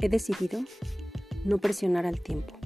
He decidido no presionar al tiempo.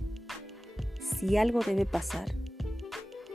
Si algo debe pasar,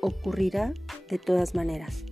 ocurrirá de todas maneras.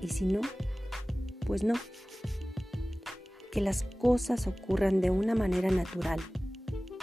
Y si no, pues no. Que las cosas ocurran de una manera natural,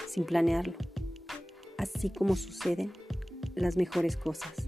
sin planearlo, así como suceden las mejores cosas.